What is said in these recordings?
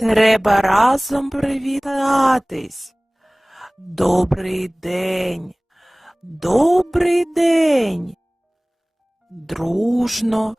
Треба разом привітатись. Добрий день, добрий день. Дружно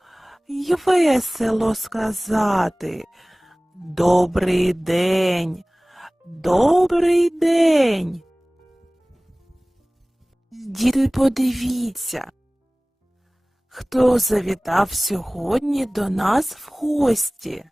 й весело сказати. Добрий день, добрий день. Діти, подивіться, хто завітав сьогодні до нас в гості.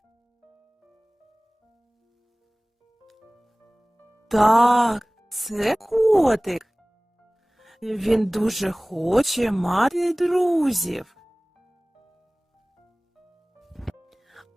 Так, це котик. Він дуже хоче мати друзів.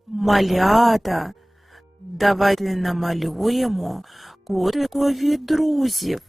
Малята, давайте намалюємо котикові друзів.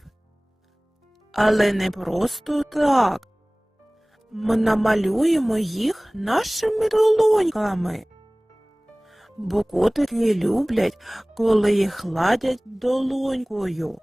Але не просто так. Ми намалюємо їх нашими долоньками. Бо котики люблять, коли їх гладять долонькою.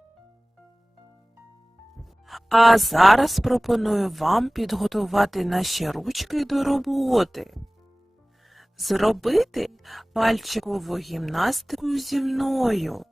А зараз пропоную вам підготувати наші ручки до роботи. Зробити пальчикову гімнастику зі мною.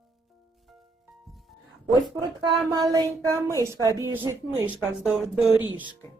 Ось прутка маленька мишка, біжить мишка вздовж доріжки.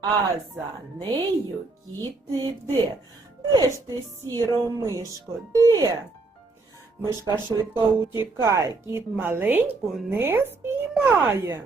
А за нею кіт іде. Де ж ти, сіро мишко, де? Мишка швидко утікає, кіт маленьку не спіймає.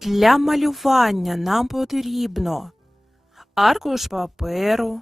Для малювання нам потрібно аркуш паперу,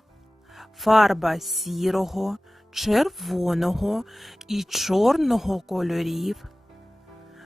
фарба сірого, червоного і чорного кольорів,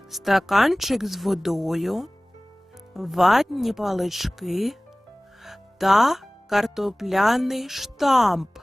стаканчик з водою, ватні палички та картопляний штамп.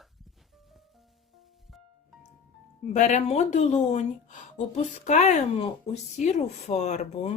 Беремо долонь, опускаємо у сіру фарбу,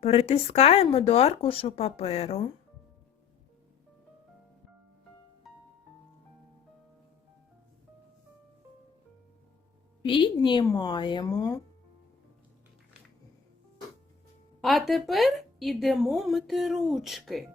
притискаємо до аркушу паперу. Піднімаємо. А тепер ідемо мити ручки.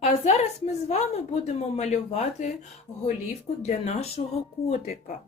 А зараз ми з вами будемо малювати голівку для нашого котика.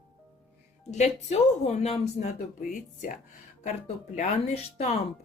Для цього нам знадобиться картопляний штамп.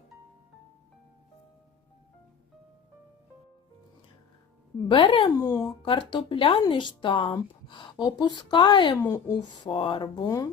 Беремо картопляний штамп, опускаємо у фарбу.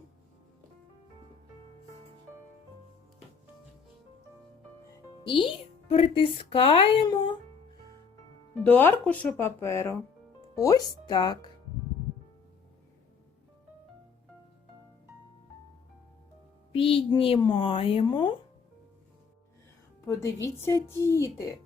І притискаємо до аркушу паперу. Ось так. Піднімаємо. Подивіться, діти,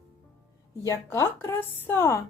яка краса.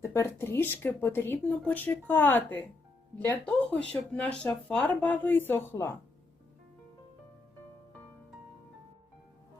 Тепер трішки потрібно почекати для того, щоб наша фарба висохла.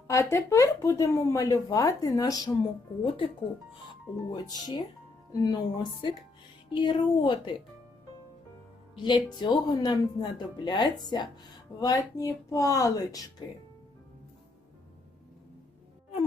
А тепер будемо малювати нашому котику очі, носик і ротик. Для цього нам знадобляться ватні палички.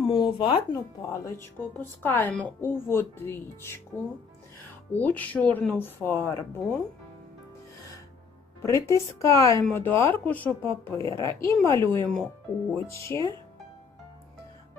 Беремо ватну паличку, опускаємо у водичку, у чорну фарбу, притискаємо до аркушу папера і малюємо очі,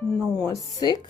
носик.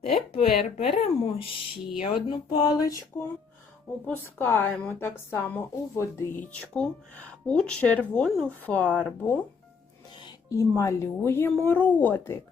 Тепер беремо ще одну паличку, опускаємо так само у водичку, у червону фарбу і малюємо ротик.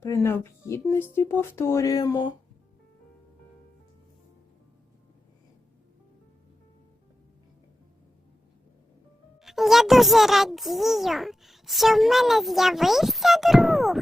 При необхідності повторюємо. Я дуже радію, що в мене з'явився друг.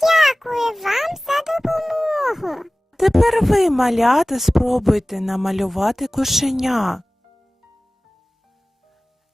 Дякую вам за допомогу. Тепер ви, малята, спробуйте намалювати кошеня.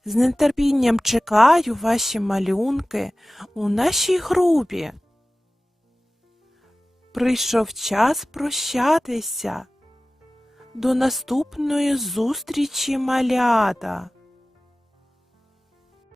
З нетерпінням чекаю ваші малюнки у нашій групі. Прийшов час прощатися. До наступної зустрічі, малята!